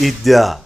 İddia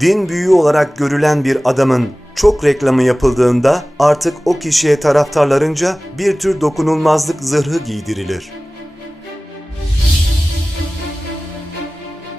Din büyüğü olarak görülen bir adamın çok reklamı yapıldığında artık o kişiye taraftarlarınca bir tür dokunulmazlık zırhı giydirilir.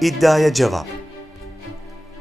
İddiaya cevap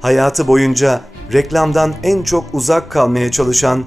Hayatı boyunca reklamdan en çok uzak kalmaya çalışan,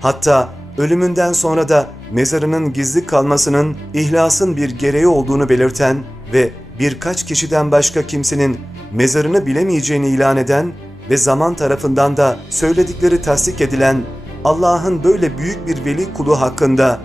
hatta ölümünden sonra da mezarının gizli kalmasının ihlasın bir gereği olduğunu belirten ve birkaç kişiden başka kimsenin mezarını bilemeyeceğini ilan eden ve zaman tarafından da söyledikleri tasdik edilen Allah'ın böyle büyük bir veli kulu hakkında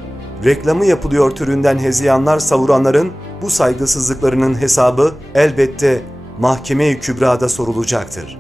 reklamı yapılıyor türünden heziyanlar savuranların bu saygısızlıklarının hesabı elbette mahkeme-i kübrada sorulacaktır.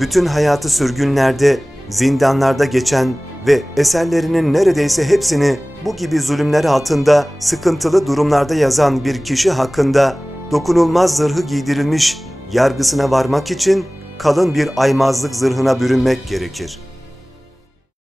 Bütün hayatı sürgünlerde, zindanlarda geçen ve eserlerinin neredeyse hepsini bu gibi zulümler altında sıkıntılı durumlarda yazan bir kişi hakkında dokunulmaz zırhı giydirilmiş yargısına varmak için kalın bir aymazlık zırhına bürünmek gerekir.